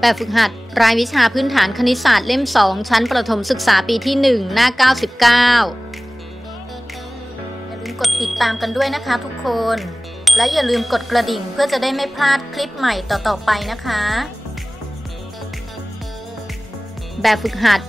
แบบฝึกหัดรายวิชาพื้นฐานคณิตศาสตร์เล่ม 2 ชั้นประถมศึกษาปีที่ 1 หน้า 99 อย่าลืมกดติดตามกันด้วยนะคะทุกคน และอย่าลืมกดกระดิ่งเพื่อจะได้ไม่พลาดคลิปใหม่ต่อ ๆ ไปนะคะ แบบฝึกหัด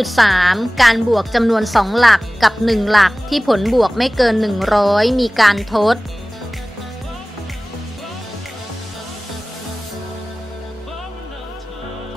12.3 การบวกจำนวน 2 หลักกับ 1 หลักที่ผลบวกไม่เกิน 100 มีการทด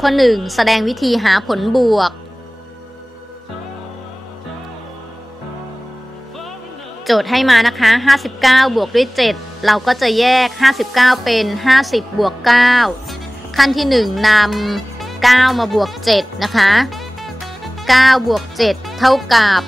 ข้อ 1 แสดงวิธีหาผลบวก โจทย์ให้มานะคะ 59 บวกด้วย 7 เราก็จะแยก 59 เป็น 50 บวก 9 ขั้นที่ 1นำ9 มาบวก 7 นะคะ 9 บวก 7 เท่ากับ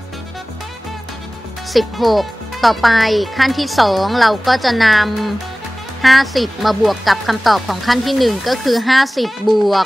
16 ต่อไปขั้นที่ 2 เราก็จะนำ50 มาบวกกับคำตอบของขั้นที่ 1 ก็คือ 50 บวก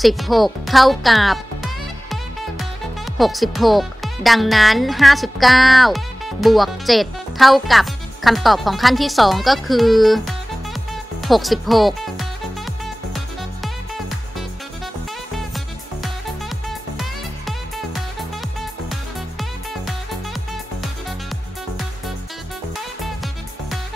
16 เท่ากับ 66 ดังนั้น 59 บวก 7 เท่ากับคำตอบของขั้นที่ 2 ก็คือ 66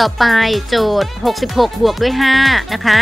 ต่อไปโจทย์ 66 บวกด้วย 5 นะคะ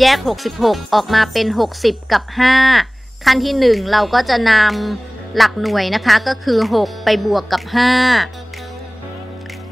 แยก 66 ออกมาเป็น 60 กับ 5 ขั้นที่ 1 เราก็จะนำหลักหน่วยนะคะก็คือ 6 ไปบวกกับ 5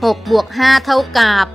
6 บวก 5 เท่ากับ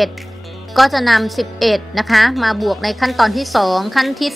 11 ก็จะนำ11 นะคะ มาบวกในขั้นตอนที่ 2 ขั้นที่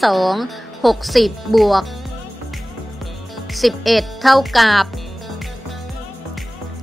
2 60 บวก 11 เท่ากับ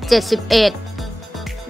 71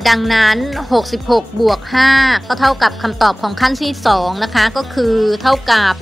ดังนั้น 66 บวก 5 ก็เท่ากับคำตอบของขั้นที่ 2 นะคะ ก็คือเท่ากับ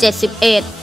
71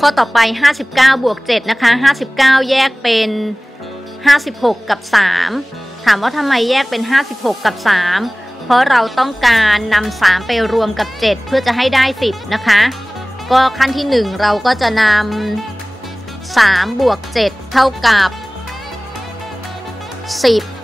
ข้อต่อไป 59 บวก 7 นะคะ 59 แยกเป็น 56 กับ 3 ถามว่าทำไมแยกเป็น 56 กับ 3 เพราะเราต้องการนำ3ไปรวมกับ 7 เพื่อจะให้ได้ 10 นะคะ ก็ขั้นที่ 1 เราก็จะนำ3บวก 7 เท่ากับ 10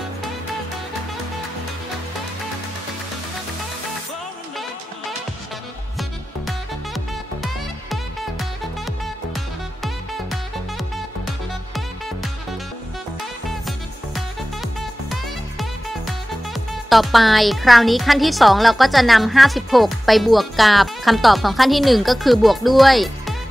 ต่อไปคราวนี้ขั้นที่ 2 เราก็จะนำ56 ไปบวกกับคำตอบของขั้นที่ 1 ก็คือบวกด้วย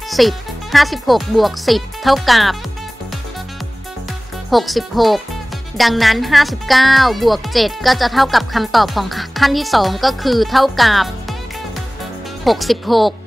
10 56 บวก 10 เท่ากับ 66 ดังนั้น 59 บวก 7 ก็จะเท่ากับคำตอบของขั้นที่ 2 ก็คือเท่ากับ 66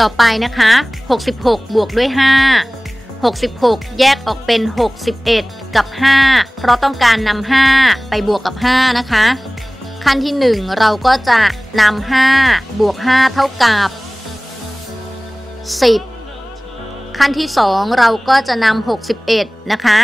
ต่อไปนะคะ 66 บวกด้วย 5 66 แยกออกเป็น 61 กับ 5 เพราะต้องการนำ5ไปบวกกับ 5 นะคะ ขั้นที่ 1 เราก็จะนำ5บวก 5 เท่ากับ 10 ขั้นที่ 2 เราก็จะนำ61 นะคะ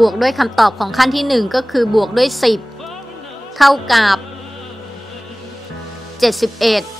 บวกด้วยคำตอบของขั้นที่ 1 ก็คือบวกด้วย 10 เท่ากับ 71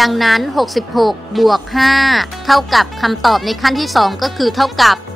ดังนั้น 66 บวก 5 เท่ากับคำตอบในขั้นที่ 2 ก็คือเท่ากับ 71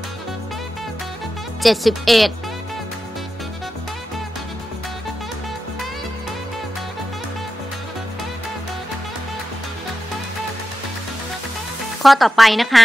ข้อต่อไปนะคะ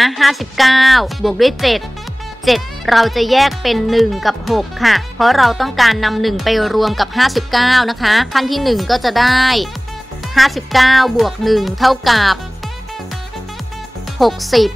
59 บวกด้วย 7 7 เราจะแยกเป็น 1 กับ 6 ค่ะ เพราะเราต้องการนำ1ไปรวมกับ 59 นะคะ ขั้นที่ 1 ก็จะได้ 59 บวก 1 เท่ากับ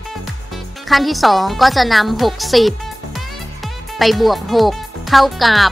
60 ขั้นที่ 2 ก็จะนำ60 ไปบวก 6 เท่ากับ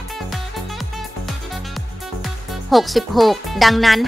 66 ดังนั้น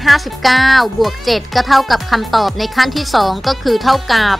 59 บวก 7 ก็เท่ากับคำตอบในขั้นที่ 2 ก็คือเท่ากับ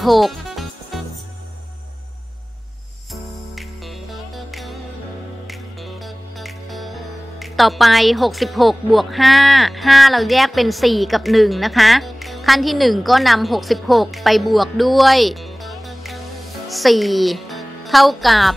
66 ต่อไป 66 บวก 5 5 เราแยกเป็น 4 กับ 1 นะคะ ขั้นที่ 1 ก็นำ66 ไปบวกด้วย 4 เท่ากับ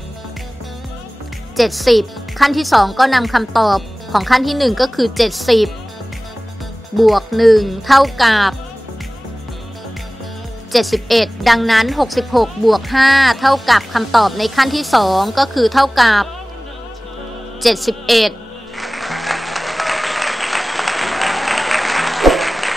70 ขั้นที่ 2 ก็นำคำตอบของขั้นที่ 1 ก็คือ 70 บวก 1 เท่ากับ 71 ดังนั้น 66 บวก 5 เท่ากับคำตอบในขั้นที่ 2 ก็คือเท่ากับ 71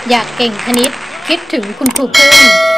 อยากเก่งคณิต คิดถึงคุณครูพึ่ง